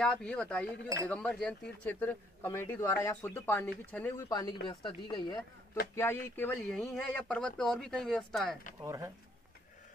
आप ये बताइए कि जो दिगंबर जैन तीर्थ क्षेत्र कमेटी द्वारा यहाँ शुद्ध पानी की छने हुए पानी की व्यवस्था दी गई है तो क्या ये केवल यही है या पर्वत पे और भी कहीं व्यवस्था है? और है।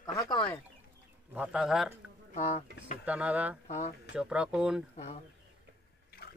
कहाँ कहाँ है? भाताघर हाँ। सीतानागा हाँ। चोपड़ा कुंड हाँ।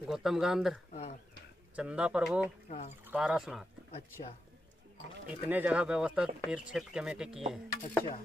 गौतम गंध हाँ। चंदा प्रभु हाँ। पारसनाथ। अच्छा। इतने जगह व्यवस्था तीर्थ क्षेत्र कमेटी किए हैं। अच्छा।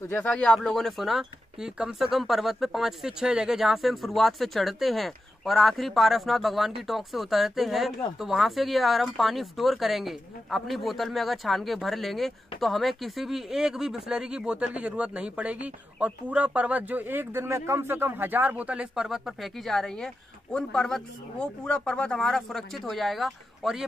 तो जैसा कि आप लोगों ने सुना कि कम से कम पर्वत पे पाँच से छह जगह जहाँ से हम शुरुआत से चढ़ते हैं और आखिरी पारसनाथ भगवान की टोंक से उतरते हैं तो वहाँ से अगर हम पानी स्टोर करेंगे, अपनी बोतल में अगर छान के भर लेंगे तो हमें किसी भी एक भी बिस्लरी की बोतल की ज़रूरत नहीं पड़ेगी और पूरा पर्वत जो एक दिन में कम से कम हज़ार बोतल इस पर्वत पर फेंकी जा रही है उन पर्वत वो पूरा पर्वत हमारा सुरक्षित हो जाएगा और ये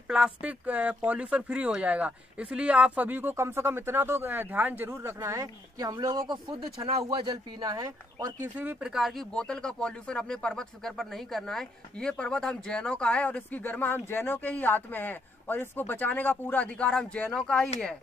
प्लास्टिक पॉल्यूशन फ्री हो जाएगा। इसलिए आप सभी को कम से कम इतना तो ध्यान ज़रूर रखना है कि हम लोगों को शुद्ध छना हुआ जल पीना है और किसी भी प्रकार की बोतल का पॉल्यूशन अपने पर्वत शिखर पर नहीं करना है। ये पर्वत हम जैनों का है और इसकी गर्मा हम जैनों के ही हाथ में है और इसको बचाने का पूरा अधिकार हम जैनों का ही है।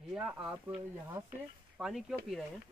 भैया आप यहाँ से पानी क्यों पी रहे हैं?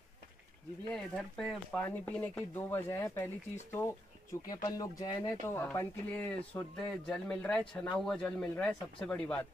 जी भैया इधर पे पानी पीने की दो वजह है। पहली चीज़ तो चूँकि अपन लोग जैन है तो अपन के लिए शुद्ध जल मिल रहा है छना हुआ जल मिल रहा है सबसे बड़ी बात।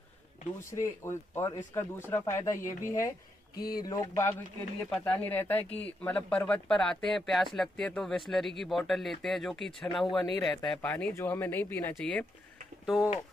दूसरी और इसका दूसरा फ़ायदा ये भी है कि लोग बाग के लिए पता नहीं रहता है कि मतलब पर्वत पर आते हैं प्यास लगती है तो वेस्लरी की बोतल लेते हैं जो कि छना हुआ नहीं रहता है पानी जो हमें नहीं पीना चाहिए। तो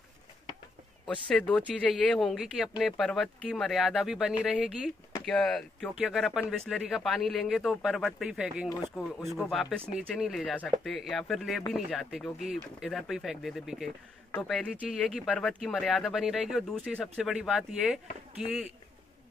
उससे दो चीज़ें ये होंगी कि अपने पर्वत की मर्यादा भी बनी रहेगी क्या क्योंकि अगर अपन बिस्लरी का पानी लेंगे तो पर्वत पे ही फेंकेंगे उसको उसको वापस नीचे नहीं ले जा सकते या फिर ले भी नहीं जाते क्योंकि इधर पे ही फेंक देते पीके। तो पहली चीज़ ये कि पर्वत की मर्यादा बनी रहेगी और दूसरी सबसे बड़ी बात ये कि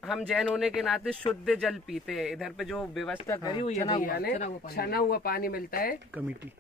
हम जैन होने के नाते शुद्ध जल पीते हैं। इधर पे जो व्यवस्था करी हुई है भैया ने छना हुआ पानी। मिलता है। कमेटी।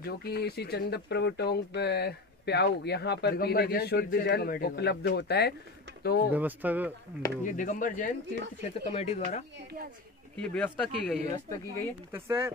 जो कि इसी चंद प्रभु टोंग पे- प्याऊ यहाँ पर पीने की शुद्ध जल उपलब्ध होता है तो व्यवस्था ये दिगंबर जैन तीर्थ क्षेत्र कमेटी द्वारा की व्यवस्था की गई है। व्यवस्था की गई है। तो इससे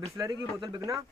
बिस्लरी की बोतल बिकना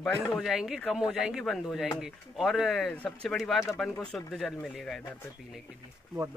बंद हो जाएँगी कम हो जाएँगी बंद हो जाएँगी। और सबसे बड़ी बात अपन को शुद्ध जल मिलेगा इधर पे पीने के लिए। बहुत